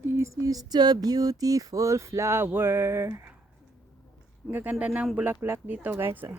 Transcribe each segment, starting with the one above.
This is the beautiful flower. Ang gaganda ng bulaklak dito guys. Oh.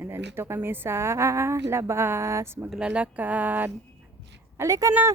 And then dito kami sa labas. Maglalakad. Halika na.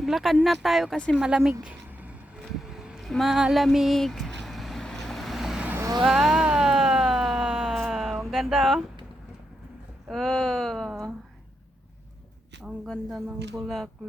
Maglakad na tayo kasi malamig. Malamig. Wow! Ang ganda oh. Oh. Ang ganda ng bulaklak.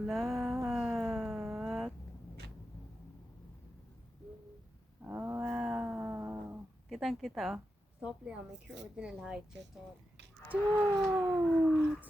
Oh, wow. Kitang kita oh. Softly, I'll make sure it didn't hide your thought. Toot!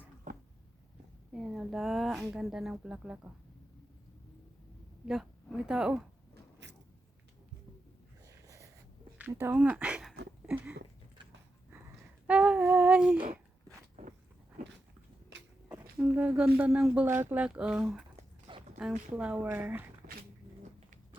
Yan ala, ang ganda ng bulaklak oh. Lah, may tao. May tao nga. Hi! Ang gaganda ng bulaklak oh. Ang flower.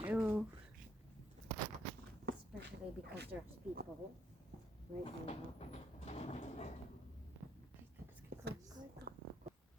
Oh. Especially because there's people right now.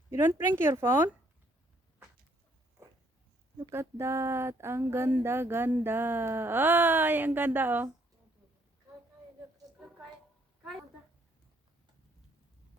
You don't prank your phone? Look at that. Ang ganda, ganda. Ay, ang ganda, oh.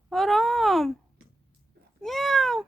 Haram. Meow.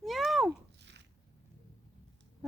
Meow.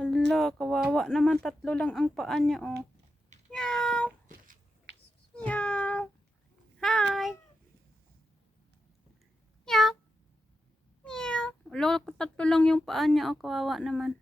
Hala, kawawa naman. Tatlo lang ang paa niya, oh. Meow. Meow. Hi. Meow. Meow. Hala, tatlo lang yung paa niya, oh. Kawawa naman.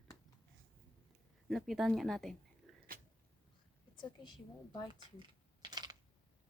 Lapitan niya natin. It's okay, she won't bite you.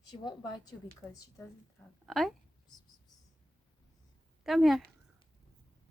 She won't bite you because she doesn't have. Ay. Come here.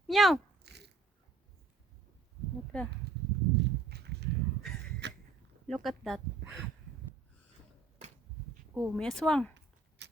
Meow. Look at Look at that. Oh, may aswang.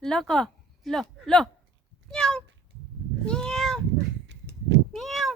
Look oh. Lo, lo. Meow. Meow. Meow.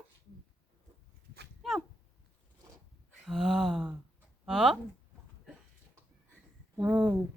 Meow. Ah. Ah? Oh. Meow.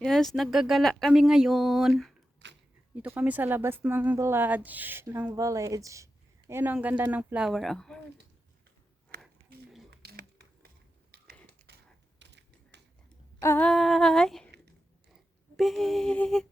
Yes, naggagala kami ngayon. Dito kami sa labas ng village, ng village. Ayan oh, ang ganda ng flower, oh. Ay! Big!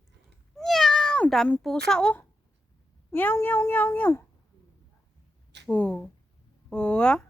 Meow! Daming pusa, oh. Meow, meow, meow, meow. Oh. Oh, ah.